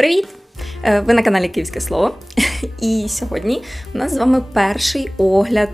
Привіт! Е, Ви на каналі Київське Слово. І сьогодні у нас з вами перший огляд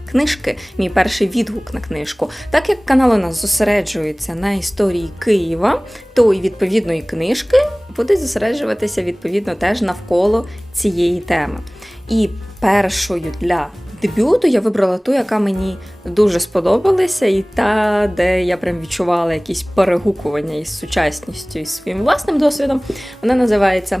книжки, мій перший відгук на книжку. Так як канал у нас зосереджується на історії Києва, то і відповідної книжки буде зосереджуватися відповідно теж навколо цієї теми. І першою для дебюту я вибрала ту, яка мені дуже сподобалася, і та, де я прям відчувала якісь перегукування із сучасністю і своїм власним досвідом. Вона називається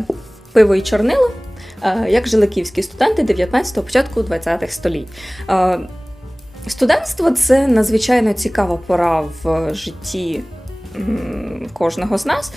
Пиво і чорнило. е, Як жили київські студенти 19-го, початку 20-х століть. Е, Студентство це надзвичайно цікава пора в житті кожного з нас.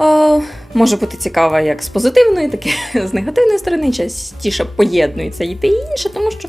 Е, Може бути цікава як з позитивної, так і з негативної сторони, частіше поєднується і те інше, тому що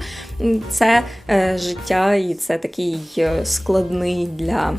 це е, життя і це такий е, складний для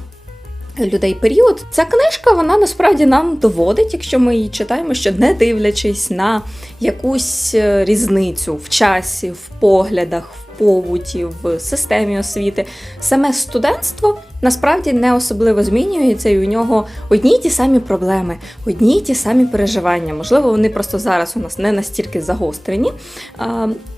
людей період. Ця книжка вона насправді нам доводить, якщо ми її читаємо, що не дивлячись на якусь е, різницю в часі, в поглядах, в побуті, в системі освіти, саме студентство насправді не особливо змінюється, і у нього одні й ті самі проблеми, одні й ті самі переживання. Можливо, вони просто зараз у нас не настільки загострені.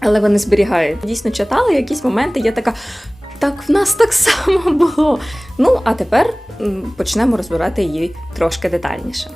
Але вони зберігають. Дійсно читала якісь моменти, я така. Так в нас так само було. Ну, а тепер почнемо розбирати її трошки детальніше.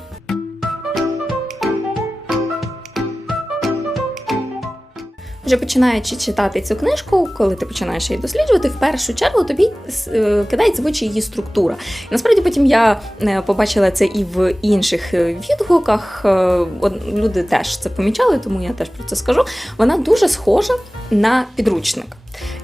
Вже починаючи читати цю книжку, коли ти починаєш її досліджувати, в першу чергу тобі е, кидається в очі її структура. І насправді потім я е, побачила це і в інших е, відгуках. Люди теж це помічали, тому я теж про це скажу. Вона дуже схожа на підручник.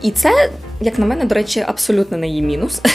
І це, як на мене, до речі, абсолютно не її мінус.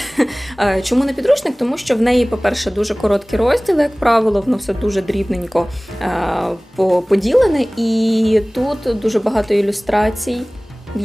Е, Чому не підручник? Тому що в неї, по-перше, дуже короткі розділи, як правило, воно все дуже дрібненько е, поділене, і тут дуже багато ілюстрацій.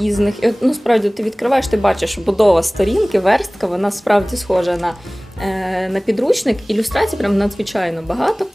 Різних, і от, ну справді ти відкриваєш, ти бачиш будова сторінки, верстка, вона справді схожа на, е, на підручник. Ілюстрацій прям надзвичайно багато.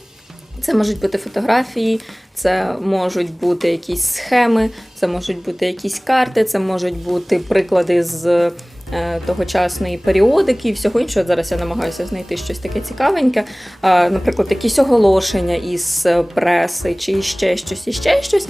Це можуть бути фотографії, це можуть бути якісь схеми, це можуть бути якісь карти, це можуть бути приклади з е, тогочасної періодики і всього іншого. Зараз я намагаюся знайти щось таке цікавеньке. Наприклад, якісь оголошення із е, преси, чи ще щось, і ще щось.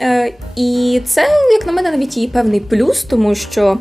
Е, І це, як на мене, навіть її певний плюс, тому що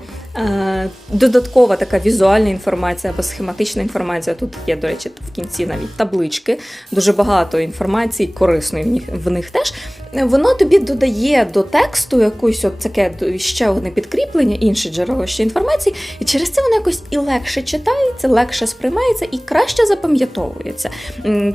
додаткова така візуальна інформація або схематична інформація. Тут є, до речі, в кінці навіть таблички, дуже багато інформації, корисної в них, в них теж. Е, Воно тобі додає до тексту якусь от таке ще одне підкріплення, інше джерело ще інформації, і через це воно якось і легше читається, легше сприймається і краще запам'ятовується.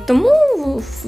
Тому,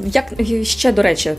як ще до речі,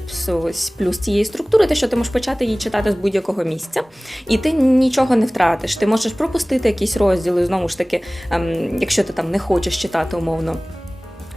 плюс цієї структури, те, що ти можеш почати її читати з будь-якого місця, і ти нічого не втратиш. Ти можеш пропустити якісь розділи, знову ж таки, ем, якщо ти там не хочеш читати умовно.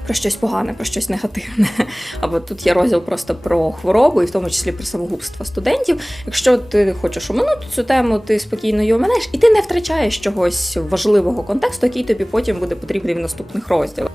Про щось погане, про щось негативне. Або тут є розділ просто про хворобу, і в тому числі про самогубство студентів. Якщо ти хочеш оминути цю тему, ти спокійно її оминеш, і ти не втрачаєш чогось важливого контексту, який тобі потім буде потрібний в наступних розділах.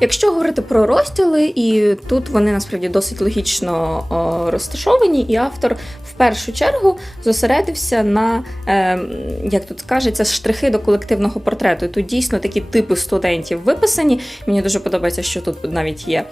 Якщо говорити про розділи, і тут вони насправді досить логічно о, розташовані, і автор першу чергу зосередився на, е, як тут кажеться, штрихи до колективного портрету. Тут дійсно такі типи студентів виписані. Мені дуже подобається, що тут навіть є.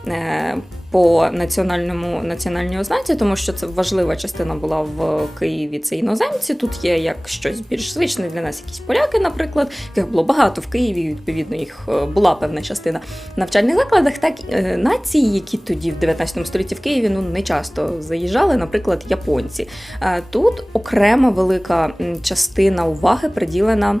По національному національній ознаці, тому що це важлива частина була в Києві. Це іноземці. Тут є як щось більш звичне для нас, якісь поляки, наприклад, яких було багато в Києві. Відповідно, їх е, була певна частина в навчальних закладах. Так е, нації, які тоді в 19 столітті в Києві ну не часто заїжджали, наприклад, японці. Е, Тут окрема велика частина уваги приділена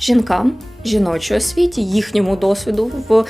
жінкам, жіночій освіті, їхньому досвіду в.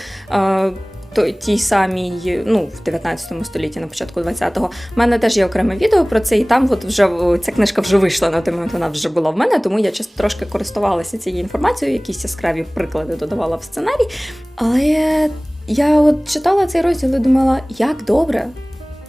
Тій самій, ну, в 19 столітті, на початку 20-го. У мене теж є окреме відео про це, і там от вже ця книжка вже вийшла на той момент, вона вже була в мене, тому я часто трошки користувалася цією інформацією, якісь яскраві приклади додавала в сценарій. Але я от читала цей розділ і думала, як добре,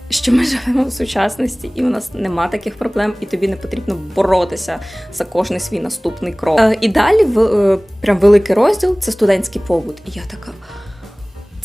що ми живемо в сучасності, і у нас нема таких проблем, і тобі не потрібно боротися за кожний свій наступний крок. Е, і далі в, е, прям великий розділ це студентський побут. І я така.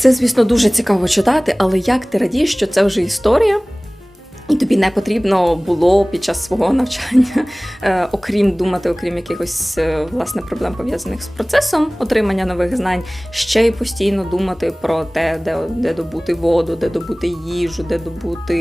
Це, звісно, дуже цікаво читати, але як ти радієш, що це вже історія, і тобі не потрібно було під час свого навчання, е, окрім думати, окрім якихось е, власне проблем пов'язаних з процесом отримання нових знань, ще й постійно думати про те, де, де добути воду, де добути їжу, де добути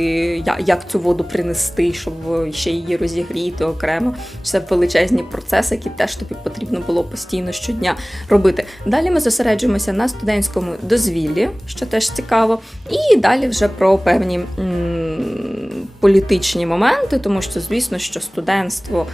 як цю воду принести, щоб ще її розігріти окремо. Це величезні процеси, які теж тобі потрібно було постійно щодня робити. Далі ми зосереджуємося на студентському дозвіллі, що теж цікаво, і далі вже про певні м, політичні моменти, тому що, звісно, що студентство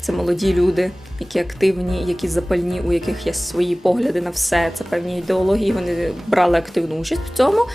це молоді люди, які активні, які запальні, у яких є свої погляди на все, це певні ідеології. Вони брали активну участь в цьому.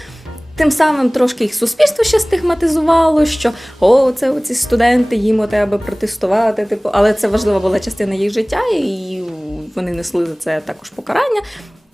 Тим самим трошки їх суспільство ще стигматизувало, що о, це оці студенти, їм тебе протестувати. Типу, але це важлива була частина їх життя, і вони несли за це також покарання.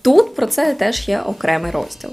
Тут про це теж є окремий розділ.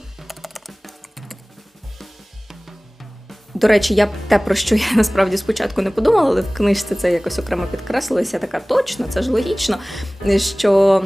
До речі, я те, про що я насправді спочатку не подумала, але в книжці це якось окремо підкреслилося. Така точно, це ж логічно, що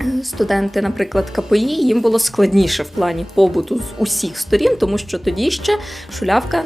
е, студенти, наприклад, КПІ, їм було складніше в плані побуту з усіх сторін, тому що тоді ще шулявка.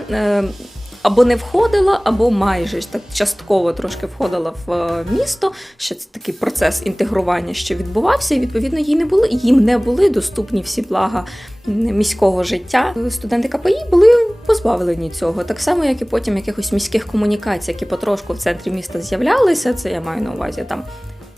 Або не входила, або майже так частково трошки входила в е, місто. Ще це такий процес інтегрування ще відбувався, і відповідно їй не були їм не були доступні всі блага міського життя. Студенти КПІ були позбавлені цього, так само як і потім якихось міських комунікацій, які потрошку в центрі міста з'являлися. Це я маю на увазі там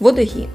водогін.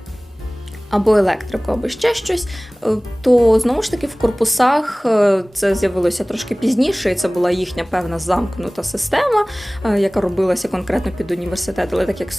Або електрику, або ще щось, е, то знову ж таки в корпусах е, це з'явилося трошки пізніше, і це була їхня певна замкнута система, е, яка робилася конкретно під університет. Але так як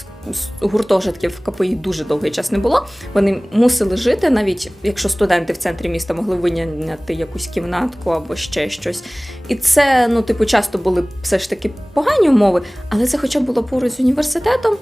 гуртожитків в КПІ дуже довгий час не було, вони мусили жити, навіть якщо студенти в центрі міста могли виняти якусь кімнатку або ще щось. І це, ну, типу, часто були все ж таки погані умови, але це хоча б було поруч з університетом.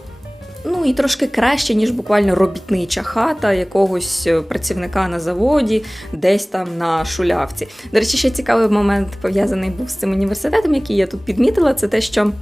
Ну і трошки краще, ніж буквально робітнича хата якогось е, працівника на заводі, десь там на шулявці. До речі, ще цікавий момент пов'язаний був з цим університетом, який я тут підмітила, це те, що.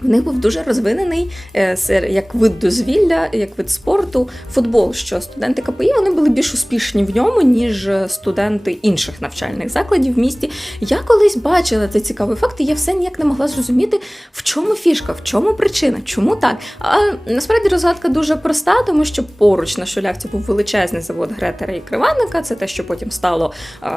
В них був дуже розвинений е, як вид дозвілля, як вид спорту, футбол. Що студенти КПІ вони були більш успішні в ньому, ніж е, студенти інших навчальних закладів в місті. Я колись бачила цей цікавий факт, і я все ніяк не могла зрозуміти, в чому фішка, в чому причина, чому так. А насправді розгадка дуже проста, тому що поруч на шулявці був величезний завод Гретера і Криваника. Це те, що потім стало е,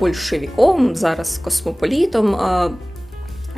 большевиком, зараз космополітом. е,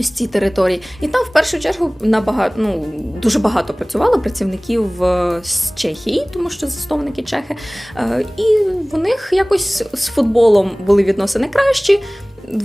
Ось ці території, і там в першу чергу набагато ну дуже багато працювало працівників е, з Чехії, тому що засновники чехи. Е, І в них якось з футболом були відносини кращі.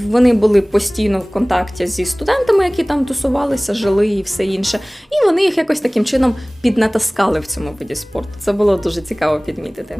Вони були постійно в контакті зі студентами, які там тусувалися, жили і все інше. І вони їх якось таким чином піднатаскали в цьому виді спорту. Це було дуже цікаво підмітити.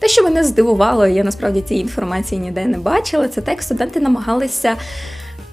Те, що мене здивувало, я насправді цієї інформації ніде не бачила, це те, як студенти намагалися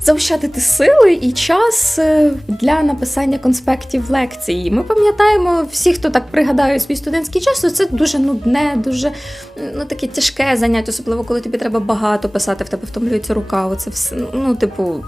заощадити сили і час е, для написання конспектів лекцій. Ми пам'ятаємо, всі, хто так пригадає свій студентський час, то це дуже нудне, дуже ну, таке тяжке заняття, особливо коли тобі треба багато писати, в тебе втомлюється рука. Оце все, ну, типу.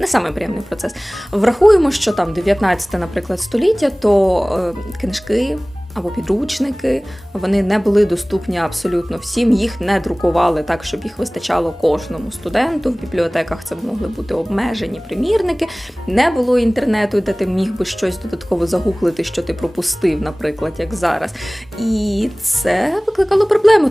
Не самий приємний процес. Врахуємо, що там 19, наприклад, століття, то е, книжки або підручники вони не були доступні абсолютно всім. Їх не друкували так, щоб їх вистачало кожному студенту. В бібліотеках це могли бути обмежені примірники. Не було інтернету, де ти міг би щось додатково загуглити, що ти пропустив, наприклад, як зараз. І це викликало проблему.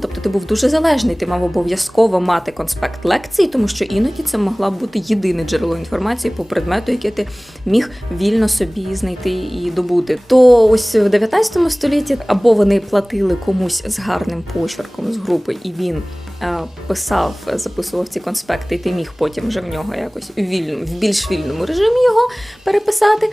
Тобто ти був дуже залежний. Ти мав обов'язково мати конспект лекцій, тому що іноді це могла бути єдине джерело інформації по предмету, яке ти міг вільно собі знайти і добути. То ось в 19 столітті або вони платили комусь з гарним почерком з групи, і він е, писав, записував ці конспекти, і ти міг потім вже в нього якось у вільному, в більш вільному режимі його переписати.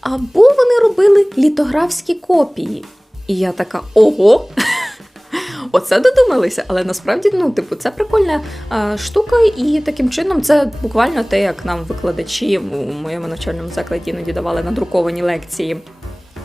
Або вони робили літографські копії. І я така ого. Оце додумалися, але насправді, ну, типу, це прикольна а, штука, і таким чином це буквально те, як нам викладачі у моєму навчальному закладі іноді давали надруковані лекції.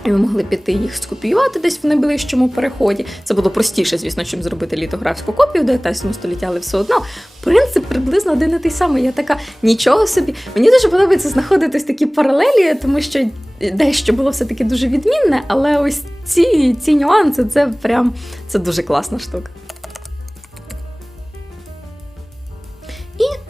І ми могли піти їх скопіювати десь в найближчому переході. Це було простіше, звісно, чим зробити літографську копію в 19 столітті, але все одно принцип приблизно один і той самий. Я така нічого собі. Мені дуже подобається знаходитись такі паралелі, тому що дещо було все-таки дуже відмінне, але ось ці, ці нюанси це прям це дуже класна штука.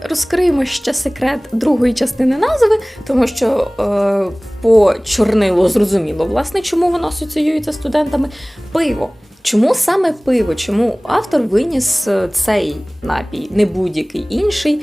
Розкриємо ще секрет другої частини назви, тому що е, по чорнилу зрозуміло, власне, чому воно асоціюється студентами. Пиво. Чому саме пиво? Чому автор виніс е, цей напій, не будь-який інший, е,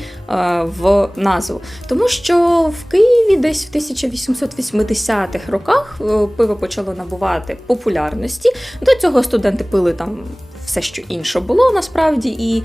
в назву? Тому що в Києві десь в 1880-х роках е, пиво почало набувати популярності. До цього студенти пили там все, що інше було насправді. І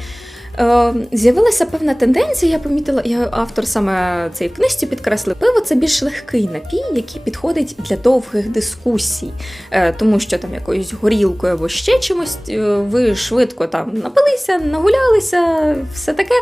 з'явилася певна тенденція, я помітила, я автор саме цей книжці підкреслив, пиво це більш легкий напій, який підходить для довгих дискусій, е, тому що там якоюсь горілкою або ще чимось е, ви швидко там напилися, нагулялися, все таке.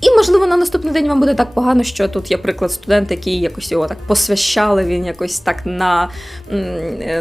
І, можливо, на наступний день вам буде так погано, що тут є приклад студента, який якось його так посвящали, він якось так на,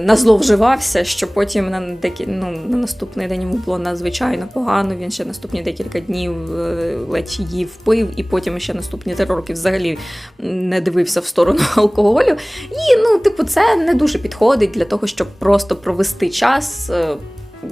на зло вживався, що потім на, декі, ну, на наступний день йому було надзвичайно погано. Він ще наступні декілька днів е, ледь їв, пив, і потім ще наступні три роки взагалі не дивився в сторону алкоголю. І, ну, типу, це не дуже підходить для того, щоб просто провести час.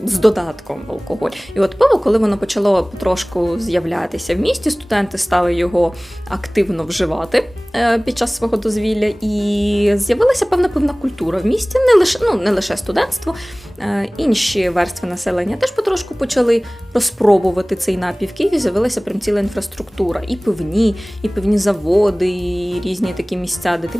З додатком алкоголь. І от пиво, коли воно почало потрошку з'являтися в місті, студенти стали його активно вживати е, під час свого дозвілля, і з'явилася певна певна культура в місті, не лише ну не лише студентство, е, інші верстви населення теж потрошку почали розпробувати цей напій. В Києві з'явилася прям ціла інфраструктура, і пивні, і пивні заводи, і різні такі місця, де ти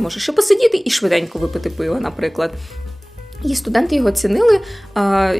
можеш і посидіти, і швиденько випити пиво, наприклад. І студенти його цінили.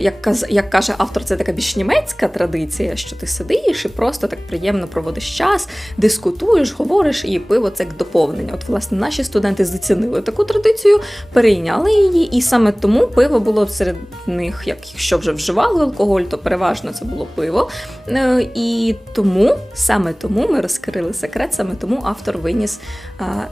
Як як каже автор, це така більш німецька традиція, що ти сидиш і просто так приємно проводиш час, дискутуєш, говориш, і пиво це як доповнення. От, власне, наші студенти зацінили таку традицію, перейняли її, і саме тому пиво було серед них, як якщо вже вживали алкоголь, то переважно це було пиво. Е, І тому, саме тому ми розкрили секрет, саме тому автор виніс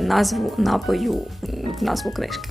назву напою в назву книжки.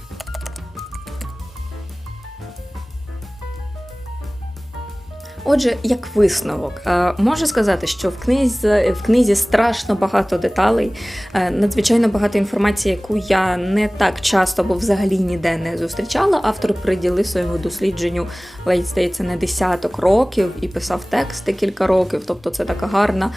Отже, як висновок, е, можу сказати, що в книзі, в книзі страшно багато деталей, е, надзвичайно багато інформації, яку я не так часто або взагалі ніде не зустрічала. Автор приділив своєму дослідженню, ледь здається, не десяток років і писав тексти кілька років. Тобто це така гарна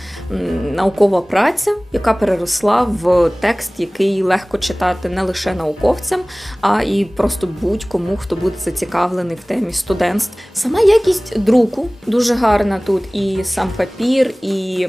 наукова праця, яка переросла в текст, який легко читати не лише науковцям, а і просто будь-кому, хто буде зацікавлений в темі студентств. Сама якість друку дуже гарна тут, і сам папір, і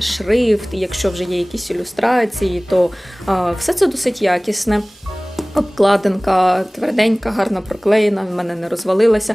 шрифт, і якщо вже є якісь ілюстрації, то все це досить якісне. Обкладинка тверденька, гарно проклеєна, в мене не розвалилася.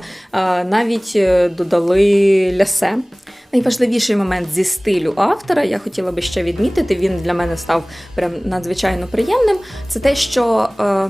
Навіть е, додали лясе. Найважливіший момент зі стилю автора, я хотіла би ще відмітити, він для мене став прям надзвичайно приємним. Це те, що е,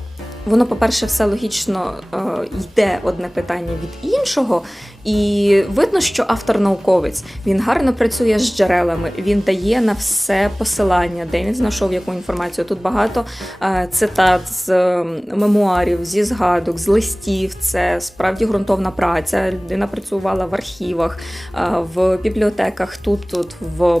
воно, по-перше, все логічно е, йде одне питання від іншого, і видно, що автор науковець він гарно працює з джерелами, він дає на все посилання, де він знайшов яку інформацію. Тут багато е, цитат з е, мемуарів, зі згадок, з листів. Це справді ґрунтовна праця. Людина працювала в архівах, е, в бібліотеках. Тут, тут в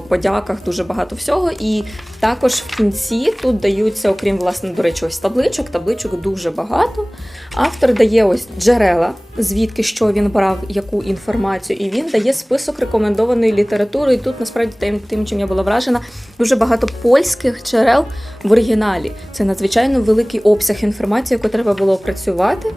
подяках дуже багато всього. І також в кінці тут даються, окрім власне, до речі, ось табличок. Табличок дуже багато. Автор дає ось джерела, звідки що він брав, яку інформацію, і він дає список рекомендованої літератури. І тут насправді тим, тим, чим я була вражена, дуже багато польських джерел в оригіналі. Це надзвичайно великий обсяг інформації, яку треба було опрацювати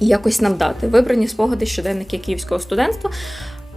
і якось нам дати. Вибрані спогади щоденники київського студентства.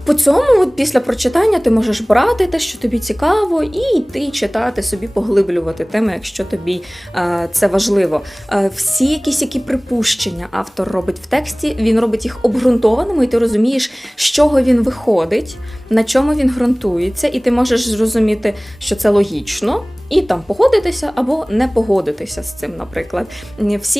По цьому, от після прочитання, ти можеш брати те, що тобі цікаво, і йти читати собі, поглиблювати теми, якщо тобі е, це важливо. Е, всі якісь які припущення автор робить в тексті, він робить їх обґрунтованими, і ти розумієш, з чого він виходить, на чому він ґрунтується, і ти можеш зрозуміти, що це логічно. І там погодитися або не погодитися з цим, наприклад. Всі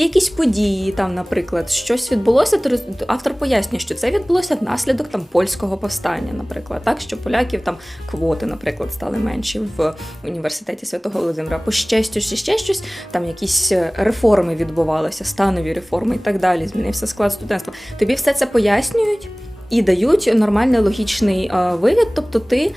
якісь події, там, наприклад, щось відбулося, то автор пояснює, що це відбулося внаслідок там польського повстання, наприклад, так що поляків там квоти, наприклад, стали менші в університеті Святого Володимира. По ще ще щось, там якісь е, реформи відбувалися, станові реформи і так далі. Змінився склад студентства. Тобі все це пояснюють. І дають нормальний логічний е, вигляд. Тобто ти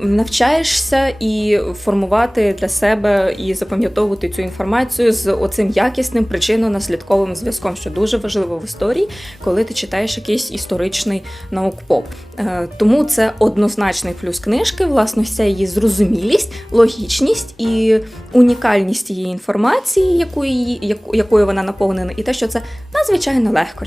навчаєшся і формувати для себе і запам'ятовувати цю інформацію з оцим якісним причинно-наслідковим зв'язком, що дуже важливо в історії, коли ти читаєш якийсь історичний наукпоп. Е, Тому це однозначний плюс книжки, власне, вся її зрозумілість, логічність і унікальність її інформації, якою, її, якою вона наповнена, і те, що це надзвичайно легко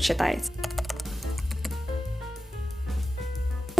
читається.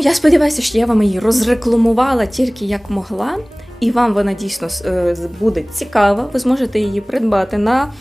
Я сподіваюся, що я вам її розрекламувала тільки як могла, і вам вона дійсно е, буде цікава. Ви зможете її придбати на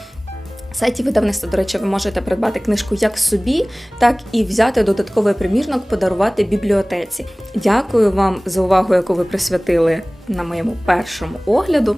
сайті видавництва. До речі, ви можете придбати книжку як собі, так і взяти додатковий примірник, подарувати бібліотеці. Дякую вам за увагу, яку ви присвятили на моєму першому огляду.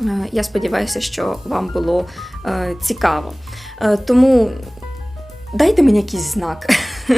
Е, Я сподіваюся, що вам було е, цікаво. Тому дайте мені якийсь знак.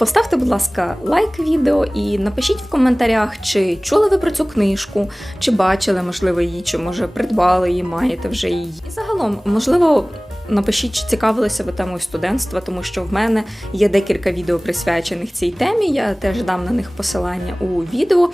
Поставте, будь ласка, лайк відео і напишіть в коментарях, чи чули ви про цю книжку, чи бачили, можливо, її, чи може придбали її, маєте вже її. І загалом, можливо, напишіть, чи цікавилися ви темою студентства, тому що в мене є декілька відео присвячених цій темі. Я теж дам на них посилання у відео.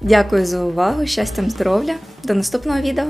Дякую за увагу, щастям, здоров'я. До наступного відео!